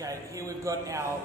Okay, here we've got our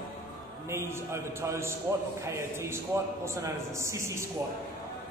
knees over toes squat or KOT squat, also known as a sissy squat.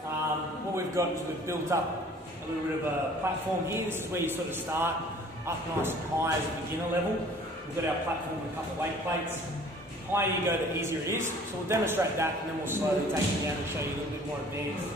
Um, what we've got is we've built up a little bit of a platform here. This is where you sort of start up nice and high as a beginner level. We've got our platform with a couple of weight plates. The higher you go, the easier it is. So we'll demonstrate that and then we'll slowly take you down and show you a little bit more advanced.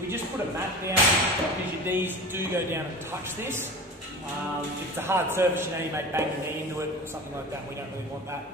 We just put a mat down because your knees do go down and touch this. Um, if it's a hard surface, you know, you may bang your knee into it or something like that. We don't really want that.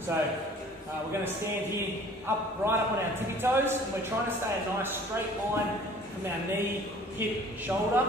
So uh, we're going to stand here up, right up on our tippy toes, and we're trying to stay a nice straight line from our knee, hip, shoulder,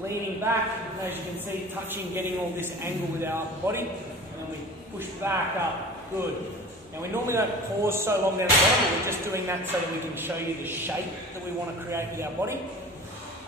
leaning back, and as you can see, touching, getting all this angle with our upper body, and then we push back up. Good. Now we normally don't pause so long down the bottom, but we're just doing that so that we can show you the shape that we want to create with our body.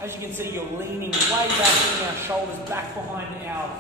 As you can see, you're leaning way back, bringing our shoulders back behind our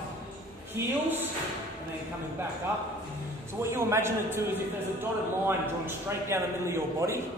heels, and then coming back up. So what you imagine it to is if there's a dotted line drawn straight down the middle of your body,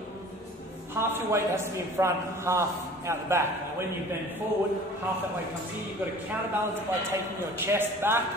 half your weight has to be in front, half out the back. Now when you bend forward, half that weight comes here. You've got to counterbalance by taking your chest back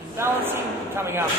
and balancing and coming up.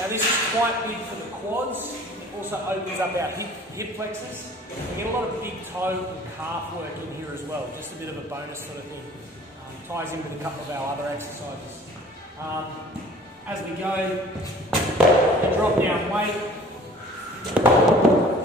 Now this is quite big for the quads. It also opens up our hip, hip flexors. We get a lot of big toe and calf work in here as well. Just a bit of a bonus sort of thing. Um, ties in with a couple of our other exercises. Um, as we go, drop down weight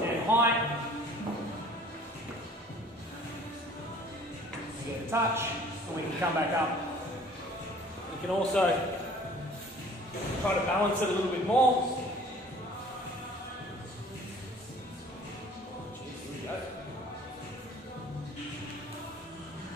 and height. We get a touch, and we can come back up. We can also try to balance it a little bit more.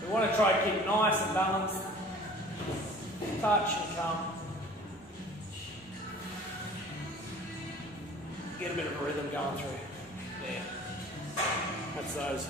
We want to try to keep nice and balanced. Touch and come. Get a bit of a rhythm going through. There. That's those.